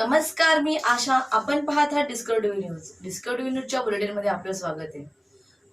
नमस्कार मी आशा. आपण पाहत आहात डिस्कवरी न्यूज डिस्कवरी न्यूजच्या बुलेटिनमध्ये आपलं स्वागत आहे.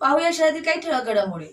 पाहूया शहरातील काही ठळक घडामोडी.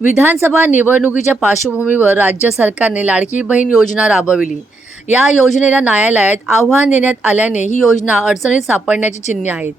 विधानसभा निवडणुकीच्या पार्श्वभूमीवर राज्य सरकारने लाडकी बहीण योजना राबविली. या योजनेला न्यायालयात आव्हान देण्यात आल्याने ही योजना अडचणीत सापडण्याची चिन्हे आहेत.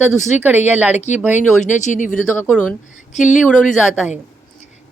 तर दुसरीकडे या लाडकी बहीण योजनेची विरोधकाकडून खिल्ली उडवली जात आहे.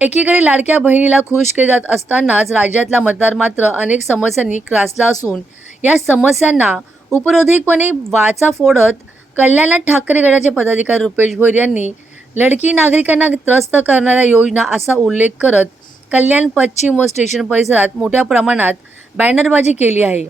एकीकडे लाडक्या बहिणीला खुश केले जात असतानाच राज्यातला मतदार मात्र अनेक समस्यांनी क्रासला असून या समस्यांना उपरोधिकपणे वाचा फोडत कल्याणात ठाकरे गटाचे पदाधिकारी रुपेश भोईर यांनी लडकी नागरिकांना त्रस्त करणाऱ्या योजना असा उल्लेख करत कल्याण पश्चिम व स्टेशन परिसरात मोठ्या प्रमाणात बॅनरबाजी केली आहे.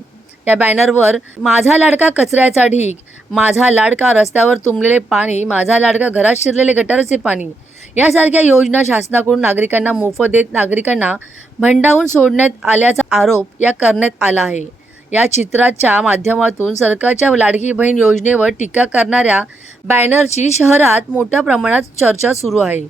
या बॅनरवर माझा लाडका कचऱ्याचा ढीग माझा लाडका रस्त्यावर तुंबलेले पाणी माझा लाडका घरात शिरलेले गटाराचे पाणी. यासारख्या योजना शासनाकडून नागरिकांना मोफत देत नागरिकांना भंडावून सोडण्यात आल्याचा आरोप या करण्यात आला आहे. या चित्राच्या माध्यमातून सरकारच्या लाडकी बहीण योजनेवर टीका करणाऱ्या बॅनरची शहरात मोठ्या प्रमाणात चर्चा सुरू आहे.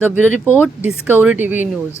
The bureau report Discovery T V news.